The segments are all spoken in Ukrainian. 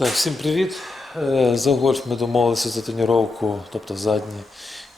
Так, всім привіт. Е, За гольф ми домовилися за тоніровку, тобто задні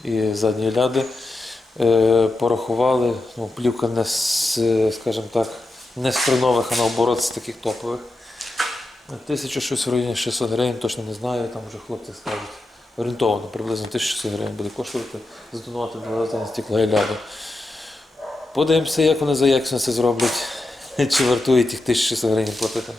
і задні ляди. Е, Порахували, ну, плівка не з, скажімо так, не з хренових, а наоборот з таких топових. Тисячу щось в районі 600 гривень, точно не знаю, там вже хлопці скажуть. Орієнтовно, приблизно 1600 гривень буде коштувати затонувати задні стекла і ляду. Подивимося, як вони за якісно це зроблять. Чи вартує тих 1600 гривень платити.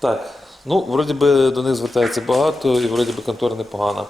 Так, ну, вроді би до них звертається багато і вроді би контора непогана.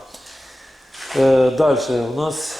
Е, далі у нас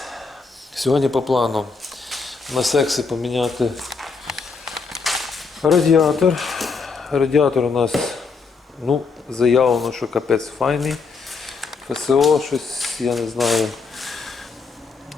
сьогодні по плану на сексі поміняти радіатор. Радіатор у нас ну, заявлено, що капець файний. ФСО, щось, я не знаю.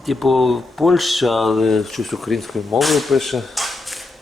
Типу Польща, але щось українською мовою пише.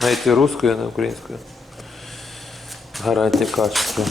Навіть і руською, а не українською. Гарантія качества.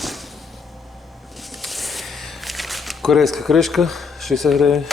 Корейська кришка 60 гривень.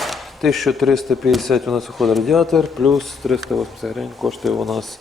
1350 у нас виходить радіатор, плюс 380 гривень коштує у нас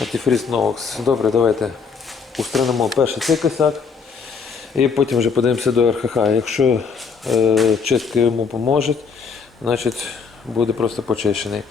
антифріз Nox. Добре, давайте устранимо перший цей косяк. І потім вже подивимося до РХХ. Якщо е, чистка йому поможе, значить буде просто почищений.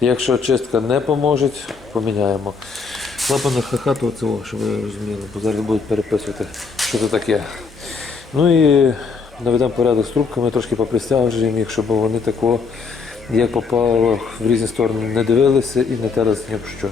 Якщо чистка не поможе, поміняємо. Клапан РХХ, то це, щоб ви розуміли, бо зараз будуть переписувати, що це таке. Ну і наведемо порядок з трубками, трошки попристягуємо їх, щоб вони тако, як попало в різні сторони, не дивилися і не телися ні в що.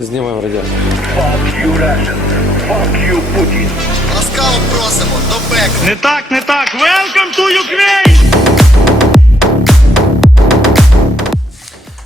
Знімаємо радіатор. Fuck you Russians. Fuck you Putin. Ласкаво просимо до пекла. Не так, не так. Welcome to Ukraine!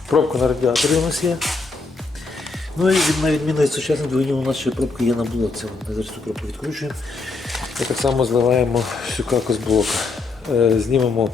Пробка на радіаторі у нас є. Ну і від, на відміну від сучасних двигунів у нас ще пробка є на блоці. Ми зараз цю пробку відкручуємо. І так само зливаємо всю каку з блока. Е, знімемо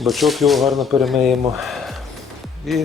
бачок, його гарно перемиємо. І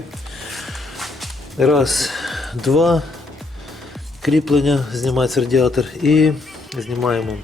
раз, два, кріплення, знімається радіатор і знімаємо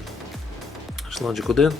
шланжик один,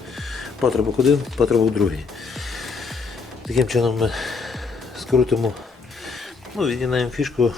патрубок один, патрубок другий. Таким чином ми скрутимо, ну, відігнаємо фішку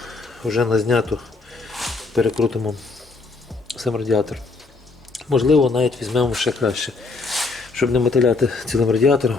вже на зняту, перекрутимо сам радіатор. Можливо, навіть візьмемо ще краще, щоб не мотиляти цілим радіатором.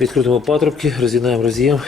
Відкрутимо патрубки, роз'єднаємо роз'єм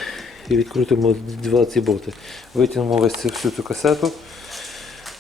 і відкрутимо два ці болти. Витягнемо весь всю цю касету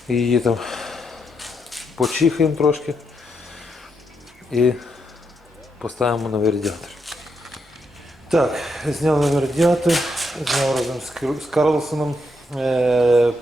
її там почихаємо трошки і поставимо новий радіатор. Так, зняв новий радіатор, зняв разом з, Карлсоном. Е,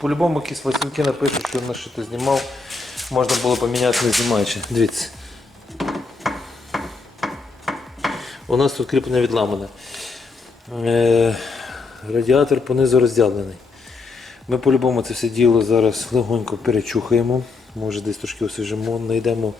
по-любому якісь висілки напишуть, що на що ти знімав. Можна було поміняти не знімаючи. Дивіться. У нас тут кріплення відламане. Е, радіатор понизу розділений. Ми по-любому це все діло зараз легонько перечухаємо. Може десь трошки освіжимо, знайдемо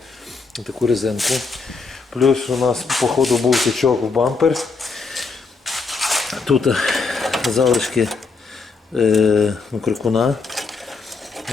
таку резинку. Плюс у нас по ходу був течок в бампер. Тут залишки е, крикуна.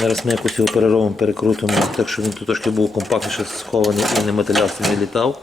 Зараз ми якось його переробимо, перекрутимо, так щоб він тут трошки був компактніше схований і не мотилявся, не літав.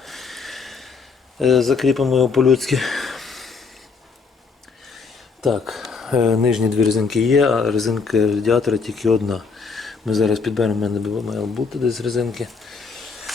Е, закріпимо його по-людськи. Так, е, нижні дві резинки є, а резинка радіатора тільки одна. Ми зараз підберемо, в мене має бути десь резинки,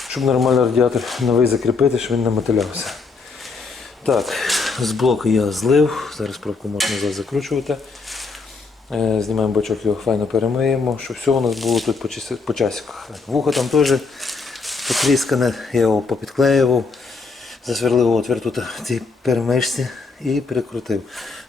щоб нормально радіатор новий закріпити, щоб він не мотилявся. Так, з блоку я злив, зараз пробку можна закручувати. Е, Знімаємо бачок, його файно перемиємо, щоб все у нас було тут по, часиках. Вухо там теж потріскане, я його попідклеював, засверлив отвір тут в цій перемичці і перекрутив.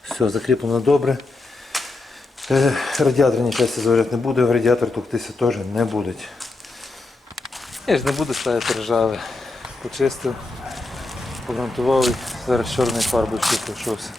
Все, закріплено добре. Е, Радіатор нічого заваряти не буде, радіатор товктися теж не буде. Я ж не буду ставити ржаве. Почистив, погрунтував і зараз чорною фарбою пройшовся.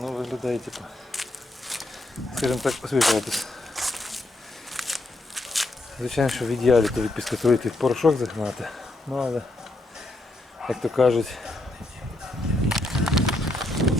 Ну, виглядає, типу, скажімо так, освіжатись. Звичайно, що в ідеалі то від порошок загнати. Ну але, як то кажуть,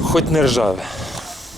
хоч не ржаве.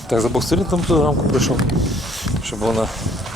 Так, за бокстерин там ту рамку прийшов, щоб вона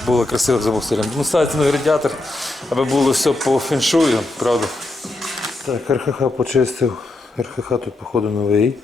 була красива за бокстерин. Ну, ставиться новий радіатор, аби було все по феншую, правда. Так, РХХ почистив. РХХ тут, походу, новий.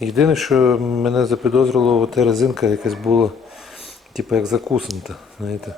Єдине, що мене запідозрило, ота резинка якась була, типу як закусанта, знаєте.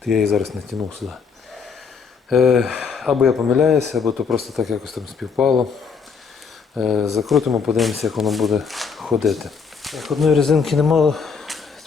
То я її зараз натягнув сюди. Е, або я помиляюся, або то просто так якось там співпало. Е, закрутимо, подивимося, як воно буде ходити. Так, одної резинки немало.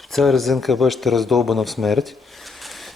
Ця резинка, бачите, роздовбана в смерть.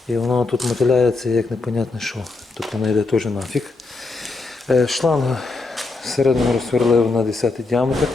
І воно тут мотиляється як непонятне що. Тут вона йде теж нафіг. Е, шланга всередину розсверлив на 10 діаметр,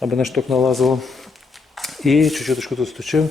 аби на шток налазило. І чуть-чуть тут сточив.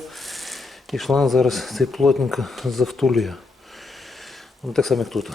І шланг зараз цей плотненько завтулює. Ну, так само, як тут.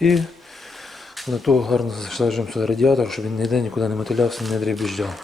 І на того гарно засаджуємо сюди радіатор, щоб він ніде нікуди не мотилявся, не дрібіжджав.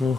Ну,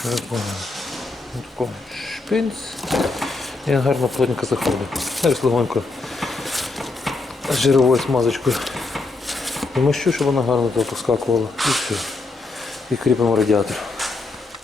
що я понял. Ну, шпинц. І гарно плотненько заходить. Зараз легонько жировою смазочкою. Вимощу, щоб вона гарно поскакувала. І все. І кріпимо радіатор.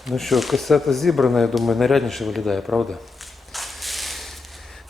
Ну що, касета зібрана, я думаю, нарядніше виглядає, правда?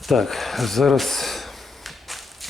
Так, зараз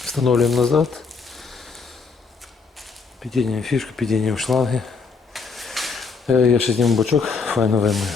встановлюємо назад. Підійняємо фішку, підійняємо шланги. Е, Я ще зніму бочок, файно вимою.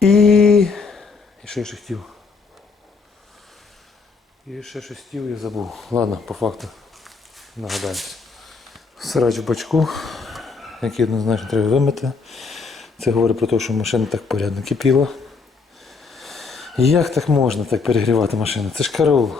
І... І що я ще хотів? І ще хотів і забув. Ладно, по факту нагадаюсь. Срач в бачку, який однозначно треба вимити. Це говорить про те, що машина так порядно кипіла. Як так можна так перегрівати машину? Це ж караул.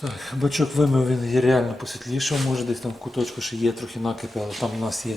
Так, бачок вимив, він є реально посвітлішав, може десь там в куточку ще є трохи накипи, але там у нас є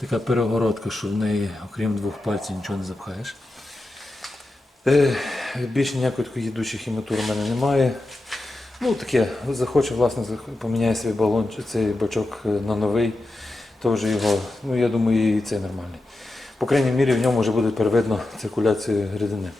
така перегородка, що в неї, окрім двох пальців, нічого не запхаєш. Е, більш ніякої такої їдучої хіматури в мене немає. Ну таке, захоче, власне, поміняє свій балон, цей бачок е, на новий, то його, ну я думаю, і це нормальний. По крайній мірі в ньому вже буде переведено циркуляцію рідини.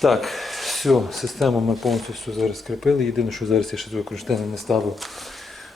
Так, все, систему ми повністю всю зараз скріпили. Єдине, що зараз я ще дві кронштейни не ставив.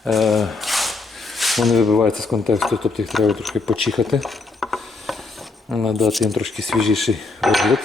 Е, вони вибиваються з контексту, тобто їх треба трошки почихати. Надати їм трошки свіжіший вигляд.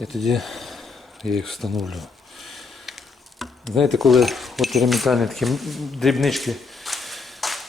І тоді я їх встановлю. Знаєте, коли от такі дрібнички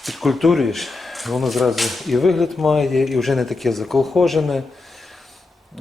підкультурюєш, воно зразу і вигляд має, і вже не таке заколхожене.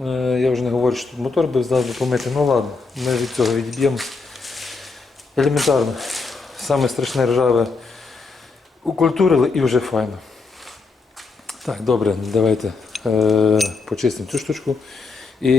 Е, Я вже не говорю, що тут мотор би здав помити. Ну ладно, ми від цього відіб'ємо. Елементарно. Саме страшне ржаве укультурили і вже файно. Так, добре, давайте е, почистимо цю штучку і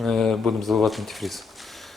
е, будемо заливати антифріз.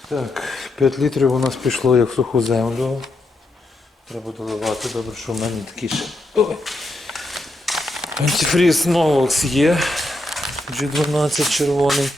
Так, 5 літрів у нас пішло як в суху землю. Треба доливати, добре, що в мене такий ще. Антифріз Novox є. G12 червоний.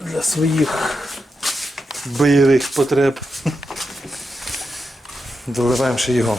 Для своїх бойових потреб. Доливаємо ще його.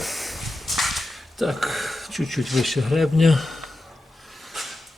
Так, чуть-чуть вище гребня.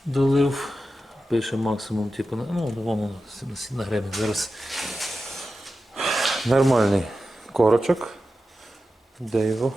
Долив. Пише максимум, типу, ну, воно на гребень зараз. Нормальний корочок. Де його?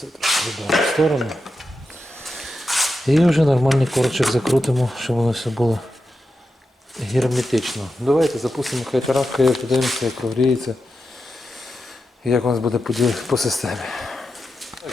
Це віддамо в сторону. І вже нормальний корочок закрутимо, щоб воно все було герметично. Давайте запустимо хай тарахкає, подивимося, як прогріється. І як у нас буде поділ по системі.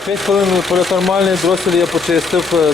5 хвилин полет нормальний, дросель я почистив е,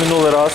минулий раз.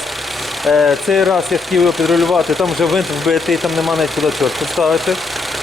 Е, Цей раз я хотів його підрегулювати, там вже винт вбитий, там нема навіть куди чітко ставити.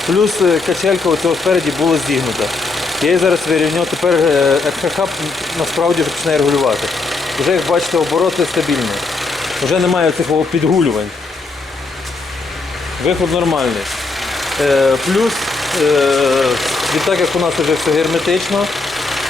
Плюс е, качелька оцього спереді була зігнута. Я її зараз вирівняв, тепер е, РХХ насправді вже починає регулювати. Вже як бачите, обороти стабільні. Вже немає цих підгулювань. Виход нормальний. Плюс, відтак як у нас вже все герметично,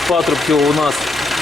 патрубки у нас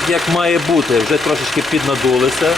як має бути, вже трошечки піднадулися.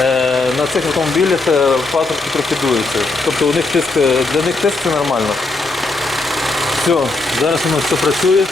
Е, на цих автомобілях е, патрубки трохи дуються. Тобто у них тиск, е, для них тиск це нормально. Все, зараз у нас все працює.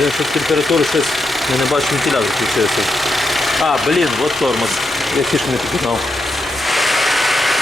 Я щось температуру щось я не бачу вентилятор включився. А, блін, от тормоз. Я фішку не підігнав.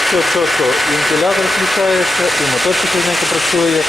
Все, все, все. І вентилятор включається, і моторчик рівненько працює.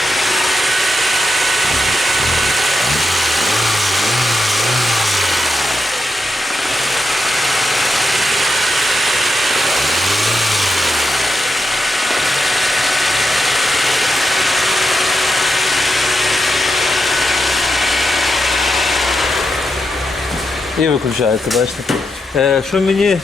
І виключається, бачите. Е, що мені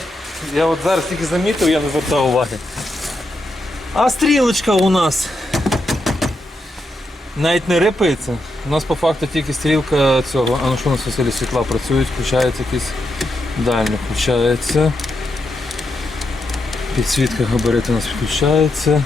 Я от зараз тільки замітив, я не звертав уваги. А стрілочка у нас навіть не рипається. У нас по факту тільки стрілка цього. А ну що у нас Василі світла працюють, включається якийсь дальньо включається. Підсвітка габарити у нас включається.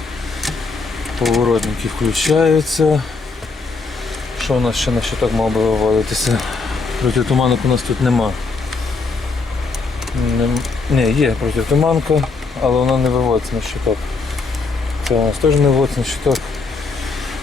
Поворотники включаються. Що у нас ще на щиток мав би виводитися? Протитуманок у нас тут нема. Нем- Ні, є протитуманка, але вона не виводиться на щиток. Це у нас теж не виводиться на щиток.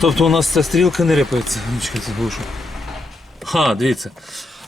Тобто у нас ця стрілка не рипається. Ну, чекайте, глушу. Ха, дивіться.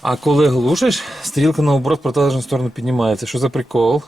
А коли глушиш, стрілка наоборот в протилежну сторону піднімається. Що за прикол?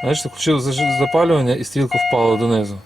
Знаєш, включив запалювання і стрілка впала донизу.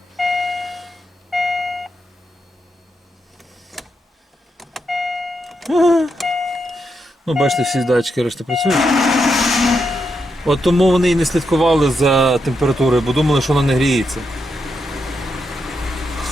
Ага. Ну, бачите, всі датчики решта працюють. От тому вони і не слідкували за температурою, бо думали, що вона не гріється.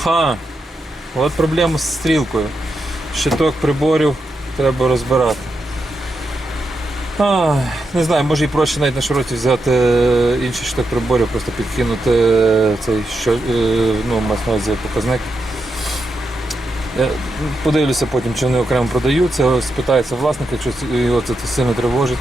Ха! От проблема з стрілкою. Щиток приборів треба розбирати. А, не знаю, може і проще навіть на широті взяти е, інший щиток приборів, просто підкинути е, цей що, е, ну, увазі показник. Я подивлюся потім, чи вони окремо продаються, спитається власник, якщо його це сильно тривожить.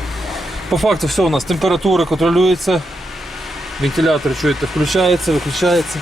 По факту все у нас температура контролюється, вентилятор, чуєте, включається, виключається,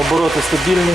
обороти стабільні.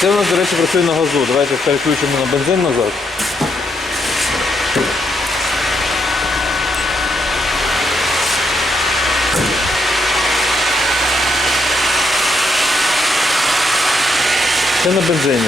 Це у нас, до речі, працює на газу. Давайте переключимо на бензин назад. Це на бензині.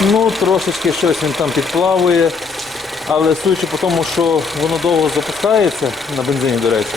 Ну, трошечки щось він там підплавує, але судячи по тому, що воно довго запускається на бензині, до речі,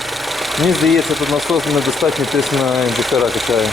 мені здається, тут насос недостатньо тиск на індуктора качає.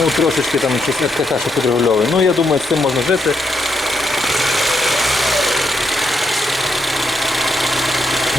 Ну, трошечки там така, що підрегульовує. Ну, я думаю, з цим можна жити.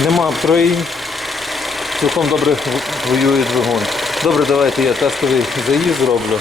Нема троїнь. Цілком добре воює двигун. Добре, давайте я тестовий заїзд зроблю.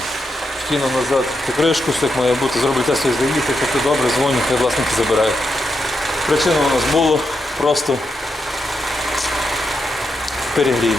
Кину назад покришку, все як має бути, зроблю тестовий заїзд, якщо все добре, дзвоню, хай власники забирають. Причина у нас було просто перегрів.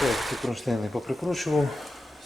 Так, ці кронштейни поприкручував,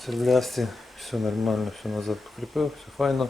сервлясті, все нормально, все назад покріпив, все файно.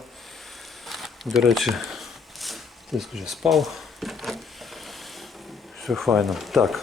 До речі, тиск вже спав. Все файно. Так.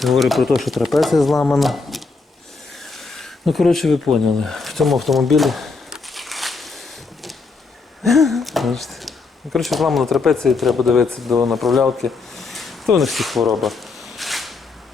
Це говорить про те, що трапеція зламана. Ну, коротше, ви поняли. В цьому автомобілі. Ну, коротше, зламана трапеція, треба дивитися до направлялки. То у них всі хвороба.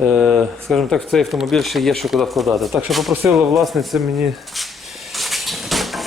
Е, скажімо так, в цей автомобіль ще є що куди вкладати. Так що попросила власниця мені,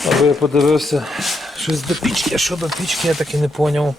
аби я подивився щось до пічки, а що до пічки, я так і не зрозумів.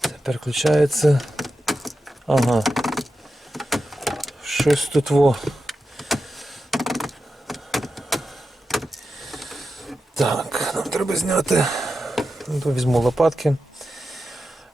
Це переключається. Ага. Щось тут во. Так, нам треба зняти. Ну, Візьму лопатки.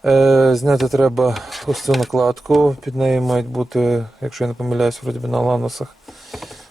Е, зняти треба ось цю накладку. Під нею мають бути, якщо я не помиляюсь, вроді би на ланосах,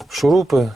шурупи,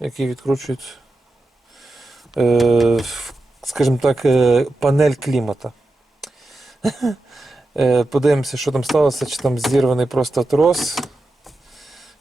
які відкручують, е, скажімо так, е, панель клімата. Подивимося, що там сталося, чи там зірваний просто трос,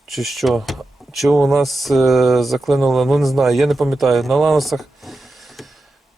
чи що. Чи у нас заклинуло, ну не знаю, я не пам'ятаю, на ланосах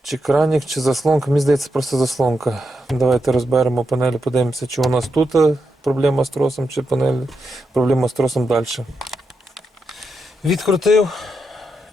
чи кранік, чи заслонка. Мені здається, просто заслонка. Давайте розберемо панелі, подивимося, чи у нас тут е, проблема з тросом, чи панель, проблема з тросом далі. Відкрутив.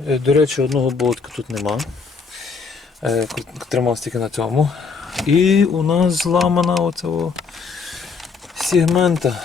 Е, До речі, одного болтика тут нема. Е, Тримав тільки на цьому. І у нас зламана оцього сегмента.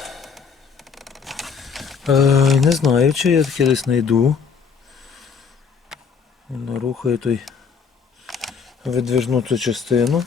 Не знаю, чи я таке десь знайду. Воно рухає той видвижну цю частину.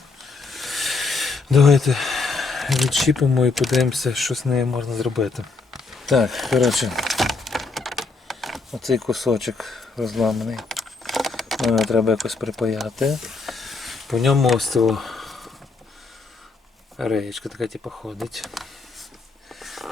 Давайте відчіпимо і подивимося, що з нею можна зробити. Так, коротше, оцей кусочок розламаний. Його треба якось припаяти. По ньому ось цього реєчка така типу ходить.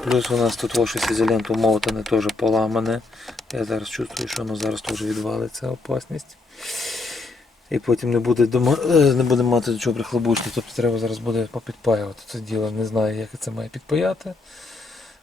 Плюс у нас тут щось ізоленту мотане теж поламане. Я зараз чувствую, що воно зараз теж відвалиться опасність. І потім не буде, дома, е, не буде мати до чого прихлобучити. Тобто треба зараз буде попідпаювати це діло. Не знаю, як це має підпаяти.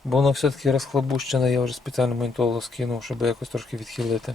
Бо воно все-таки розхлобущене, я вже спеціально монітолог скинув, щоб якось трошки відхилити.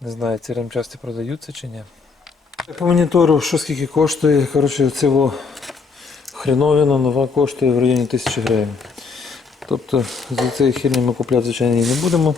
Не знаю, ці ремчасти продаються чи ні. По монітору, що скільки коштує, коротше, цього хреновина нова коштує в районі 1000 гривень. Тобто за цієї херні ми купляти, звичайно, її не будемо.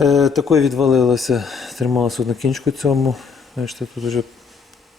Е, такої відвалилося, трималася на кінчику цьому. Бачите, тут вже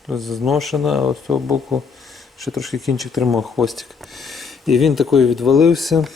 зношена, а з цього боку ще трошки кінчик тримав хвостик. І він такою відвалився.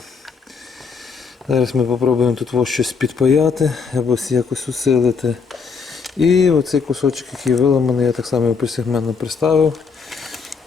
Зараз ми спробуємо тут ось щось підпаяти або якось усилити. І оцей кусочок, який виламаний, я так само його посігменно приставив.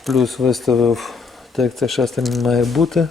Плюс виставив, так як це шестерня має бути.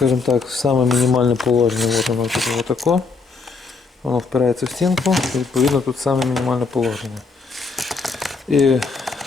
Скажімо так, саме мінімальне положення, от воно тут отако. Воно впирається в стінку, і відповідно тут саме мінімальне положення. І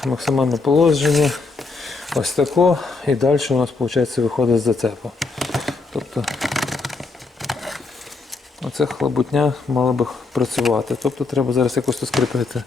максимальне положення ось тако, і далі у нас виходить виходить з зацепу. Тобто оце хлопутня мала би працювати. Тобто треба зараз якось то скріпити.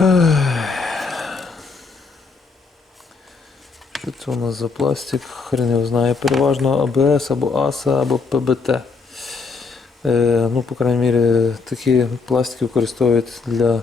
Ех. Що це у нас за пластик? Хрен його знає. Переважно АБС або АСА або ПБТ. Е, ну, по крайній мірі, такі пластики використовують для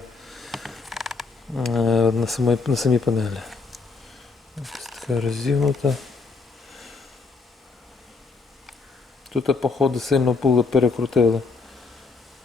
е, на, самій, на самій панелі. Ось така розігнута. Тут, походу, сильно пули перекрутили.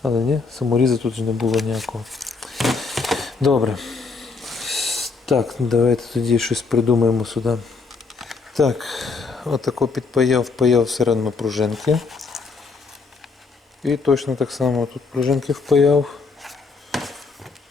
Але ні, саморіза тут ж не було ніякого. Добре. Так, давайте тоді щось придумаємо сюди. Так, отако підпаяв, впаяв всередину пружинки. І точно так само тут пружинки впаяв.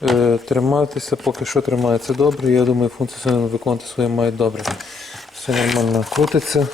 Е, триматися, поки що тримається добре. Я думаю, функцію виконувати своє має добре. Все нормально крутиться.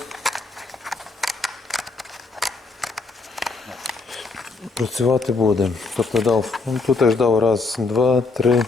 Працювати буде. Тобто дав, ну, тут теж дав раз, два, три.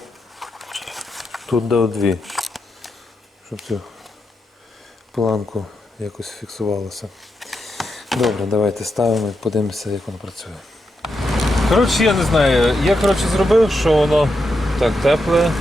Тут дав дві, щоб цю планку якось фіксувалося. Добре, давайте ставимо і подивимося, як воно працює. Коротше, я не знаю. Я коротше зробив, що воно так тепле.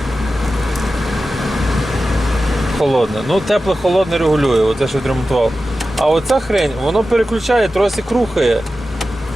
Холодне. Ну, тепле, холодне регулює, оце що відремонтував. А оця хрень, воно переключає, тросик рухає.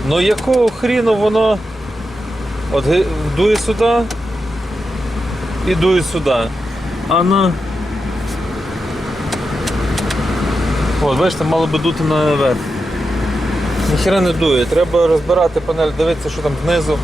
Ну якого хріну воно от дує сюди і дує сюди. А на. От, бачите, мало би дути наверх. Ніхера не дує. Треба розбирати панель, дивитися, що там знизу.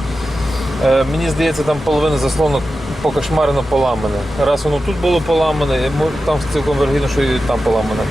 Е, мені здається, там половина заслонок покошмарено поламане. Раз воно тут було поламане, там цілком вергідно, що і там поламане.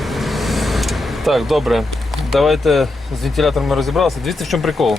Так, добре. Давайте з вентилятором ми розібралися. Дивіться, в чому прикол.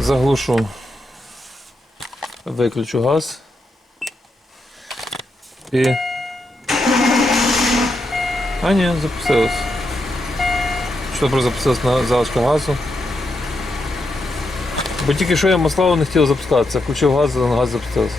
Заглушу. Виключу газ. І. А ні, запустилось. Що просто запустилось на залишку газу. Бо тільки що я масло не хотів запускатися. Включив газ, а газ запустився.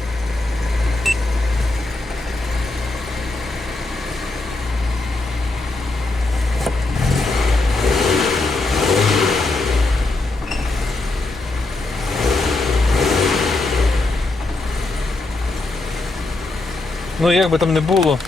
Ну як би там не було,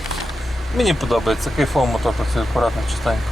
мені подобається кайфово мотор працює акуратно, чистенько.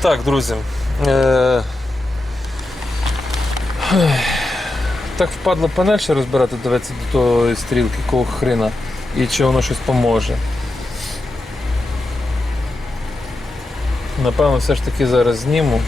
Так, друзі. Е... Так впадло панель ще розбирати, дивитися до тої стрілки, кого хрена, і чи воно щось поможе. Напевно, все ж таки зараз зніму.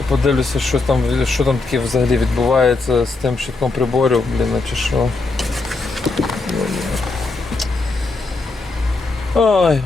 І подивлюся, що там, що там таке взагалі відбувається з тим щитком приборів, блін, чи що. Ой,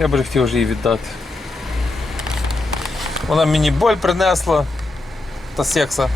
я б хотів вже її віддати. Вона мені боль принесла та секса.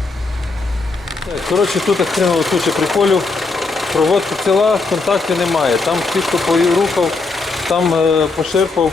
Коротше, тут хреново туча приколів. Проводка ціла, контактів немає. Там чітко порухав, там е, поширпав.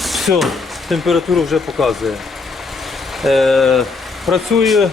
Все, температуру вже показує. Е, працює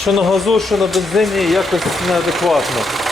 що на газу, що на бензині якось неадекватно.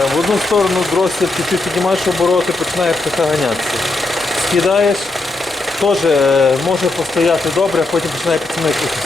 Е, В одну сторону дросіль чуть-чуть піднімаєш обороти, починає трохи ганятися. Скидаєш, теж е, може постояти добре, а потім починає підсмикуватися.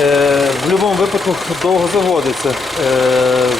Е, в будь-якому випадку довго заводиться.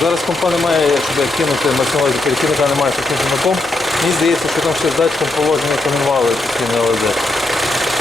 Зараз компа немає, щоб кинути максимально перекинути, а немає таким замиком. Мені здається, що там з датчиком положення камінвали постійно ЛЗ.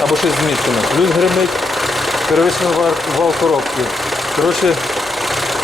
Або щось зміщено. Плюс гримить, перевищений вал коробки. Коротше,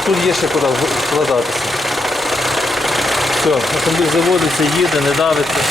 тут є ще куди вкладатися. Все, автомобіль заводиться, їде, не давиться.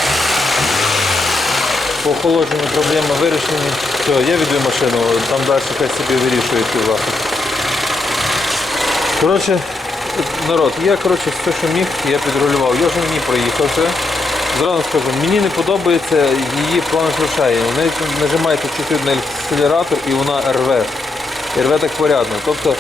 По охолодженню проблеми вирішені. Все, я відвів машину, там далі хай собі ці захист. Коротше, народ, я коротше, все, що міг, я підрулював. Я вже ній проїхав вже. Зразу скажу, мені не подобається її план неї нажимаєте чуть на акселератор і вона рве. І рве так порядно. Тобто,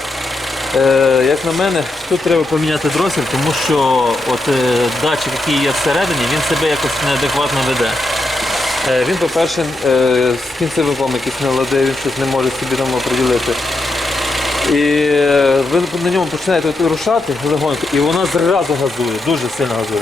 е, як на мене, тут треба поміняти дросель, тому що от, е, датчик, який є всередині, він себе якось неадекватно веде. Е, Він, по-перше, е, з кінцевиком якийсь не ладе, він щось не може собі там оприділити. І е, ви на ньому починаєте от рушати легонько, і вона зразу газує, дуже сильно газує.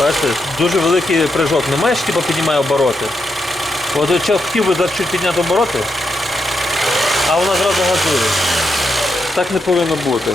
Бачите, дуже великий прыжок. Не маєш, типу, піднімає обороти. От якщо хотів би чуть підняти обороти, а вона зразу газує. Так не повинно бути.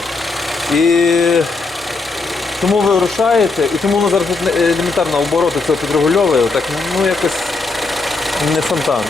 І тому ви рушаєте, і тому воно зараз тут елементарно обороти це підрегульовує, так, ну якось не фонтан.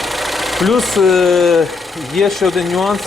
Плюс е, є ще один нюанс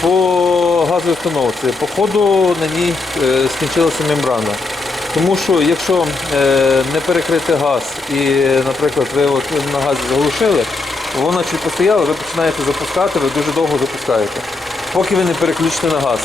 по газовій установці. По ходу на ній е, скінчилася мембрана. Тому що якщо е, не перекрити газ і, наприклад, ви от на газі заглушили, вона чуть постояла, ви починаєте запускати, ви дуже довго запускаєте, поки ви не переключите на газ.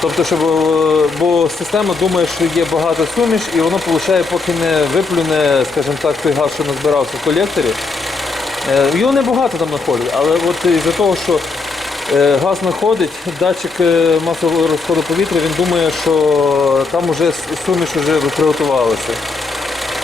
Тобто, щоб, е, бо система думає, що є багато суміш, і воно получає, поки не виплюне, скажімо так, той газ, що назбирався в колекторі. Е, Його небагато там знаходить, але от із-за того, що е, газ знаходить, датчик масового розходу повітря, він думає, що там вже суміш вже приготувалася.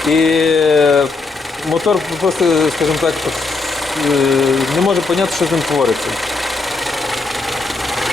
І мотор просто, скажімо так, не може зрозуміти, що з ним твориться.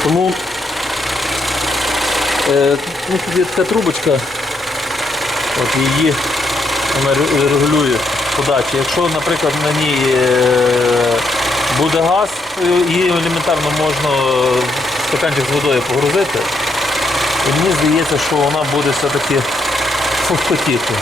Тому Е, ну, тут є така трубочка, от її вона регулює подачу. Якщо, наприклад, на ній е, буде газ, її елементарно можна стаканчик з водою погрузити. І мені здається, що вона буде все-таки фухтотіти.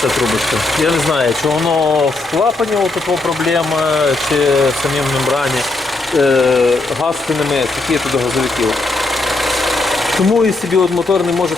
Ця трубочка. Я не знаю, чи воно в клапані от проблема, чи в самій мембрані. Газ ти не миє, які тут до газовиків. Тому і собі от мотор не може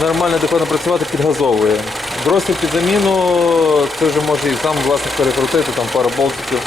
нормально адекватно працювати, підгазовує. Бросив під заміну, це вже може і сам власник перекрутити, там пару болтиків.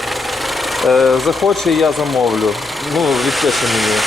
Е, захоче, я замовлю. Ну, відпише мені.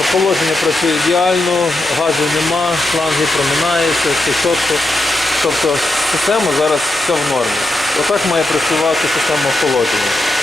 Охолодження працює ідеально, газів нема, шланги проминається, все чітко. Тобто система зараз все в нормі. Отак має працювати система охолодження.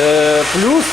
Е, плюс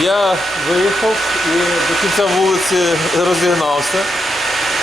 я виїхав і до кінця вулиці розігнався,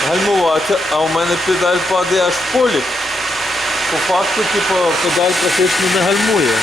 гальмувати, а у мене педаль падає аж в полік. По факту, типу, педаль практично не гальмує. Е,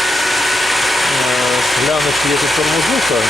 Гляну, чи є тут тормозуха.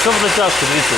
Все буде тяжко, дивіться.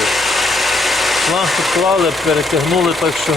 Шланг підклали, перетягнули, так що.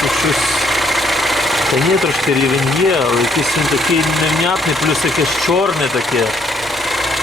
Тут щось та ні, трошки рівень є, але якийсь він такий невнятний, плюс якесь чорне таке.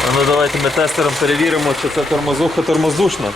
А ну давайте ми тестером перевіримо, чи це тормозуха тормоздушна.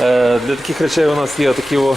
Е, для таких речей у нас є такі о.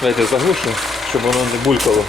Давайте заглушу, щоб воно не булькало.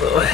Давай.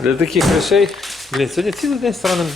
Для таких речей. Блін, сьогодні цілий день странним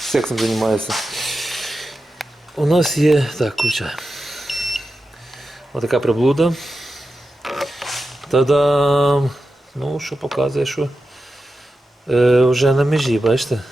сексом займаюся. У нас є. Так, включаємо. Отака приблуда. Та-дам! Ну, що показує, що е, вже на межі, бачите?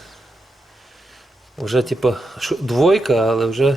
Вже типа двойка, але вже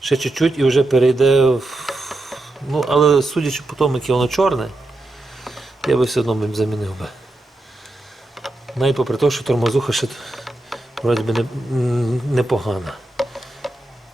ще чуть-чуть і вже перейде в. Ну, але судячи по тому, яке воно чорне, я би все одно б замінив би. Навіть попри те, що тормозуха ще вроді би не, непогана.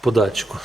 По датчику.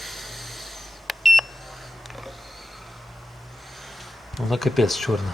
Вона капець чорна.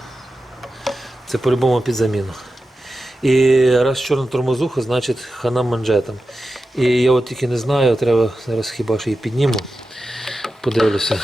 Це по-любому під заміну. І раз чорна тормозуха, значить хана манжетом. І я от тільки не знаю, треба зараз хіба що її підніму. Подивлюся.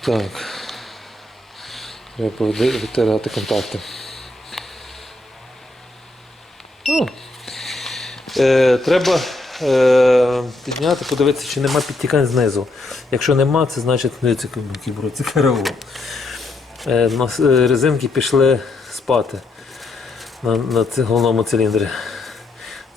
Так. Треба витирати контакти. Ну, е, треба підняти, подивитися, чи нема підтікань знизу. Якщо нема, це значить ну, це, це, це караул. Е, е, резинки пішли спати на, на головному циліндрі.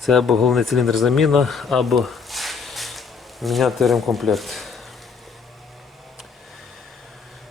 Це або головний циліндр заміна, або міняти ремкомплект.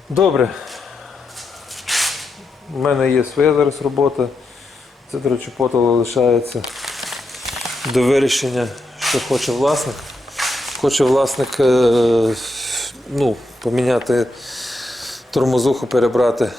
Добре. У мене є своя зараз робота. Це, до речі, потоло лишається до вирішення, що хоче власник. Хоче власник е, ну, поміняти тормозуху, перебрати.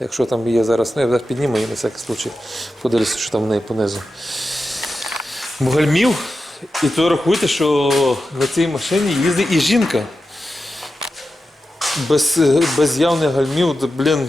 Якщо там є зараз, ну я підніму її на всякий случай, подивлюся, що там в неї понизу. Гальмів. І то рахуйте, що на цій машині їздить і жінка. Без, е, без явних гальмів, блін,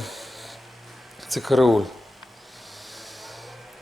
це карауль.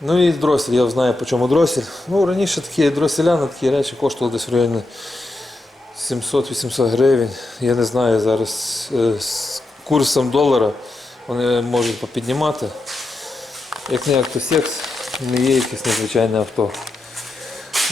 Ну і дросель, я знаю по чому дросель. Ну, раніше такі дроселя на такі речі коштували десь в районі 700-800 гривень. Я не знаю зараз е, з курсом долара вони можуть попіднімати. Як не як то секс, не є якесь незвичайне авто.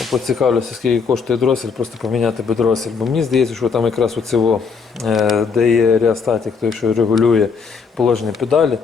Ну, Поцікавлюся, скільки коштує дросель, просто поміняти би дросель. Бо мені здається, що там якраз оцього, е, де є реостатик, той, що регулює положення педалі,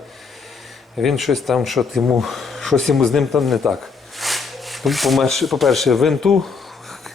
він щось там, що йому, щось йому з ним там не так. По-перше, винту,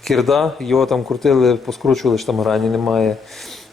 кірда, його там крутили, поскручували, що там грані немає.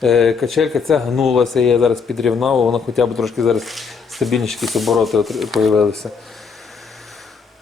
Е, Качелька ця гнулася, я зараз підрівнав, вона хоча б трошки зараз стабільніші якісь обороти з'явилися.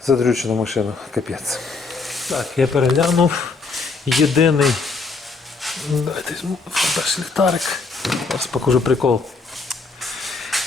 Задрючена машина, капець. Так, я переглянув. Єдиний. Давайте візьму ліхтарик. Зараз покажу прикол.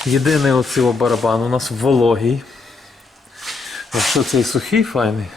Єдиний оцей барабан у нас вологий. Якщо цей сухий файний,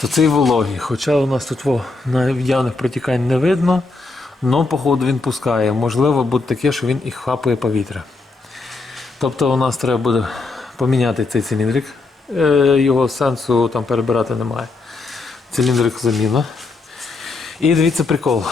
то цей вологий. Хоча у нас тут во, явних протікань не видно, але походу він пускає. Можливо, буде таке, що він і хапає повітря. Тобто у нас треба буде поміняти цей циліндрик. Е, Його сенсу там перебирати немає. Циліндрик заміна. І дивіться прикол.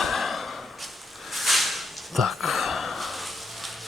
Так.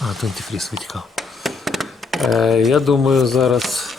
А, то антифріз витікав. Е, я думаю, зараз.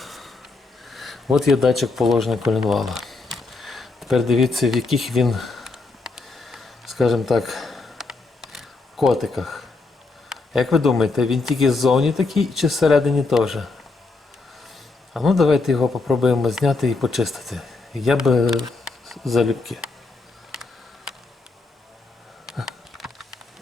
От є датчик положення колінвала. Тепер дивіться, в яких він, скажімо так, котиках. Як ви думаєте, він тільки ззовні такий чи всередині теж? А ну давайте його попробуємо зняти і почистити. Я би залюбки.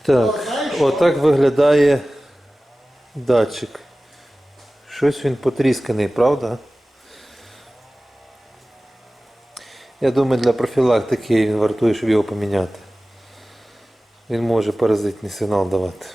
Так, отак виглядає датчик. Щось він потрісканий, правда? Я думаю, для профілактики він вартує, щоб його поміняти. Він може паразитний сигнал давати.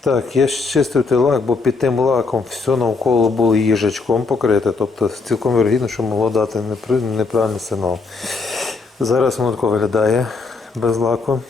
Так, я чистив той лак, бо під тим лаком все навколо було їжачком покрите, тобто цілком вірогідно, що могло дати неправильний сигнал. Зараз воно тако виглядає без лаку.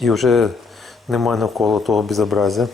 І вже немає навколо того безобразя.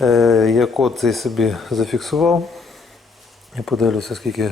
Е, я код цей собі зафіксував. Я подивлюся, скільки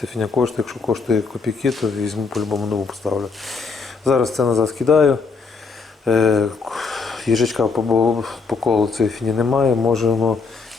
ця фіня коштує. Якщо коштує копійки, то візьму по-любому нову поставлю. Зараз це назад скидаю. Е, Їжачка по, по колу цієї фіні немає, може воно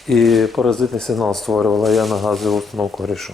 і паразитний сигнал створювало, я на газову установку грішу.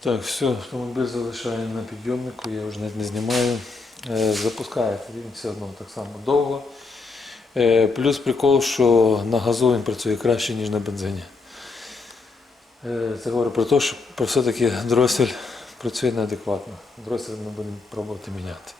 Так, все, автомобіль залишаю на підйомнику, я вже не знімаю. Е, Запускається він все одно так само довго. Е, Плюс прикол, що на газу він працює краще, ніж на бензині. Е, Це говорить про те, що все-таки дросель працює неадекватно. Дросель ми будемо пробувати міняти.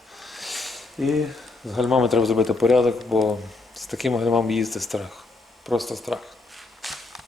І з гальмами треба зробити порядок, бо з такими гальмами їздити страх. Просто страх.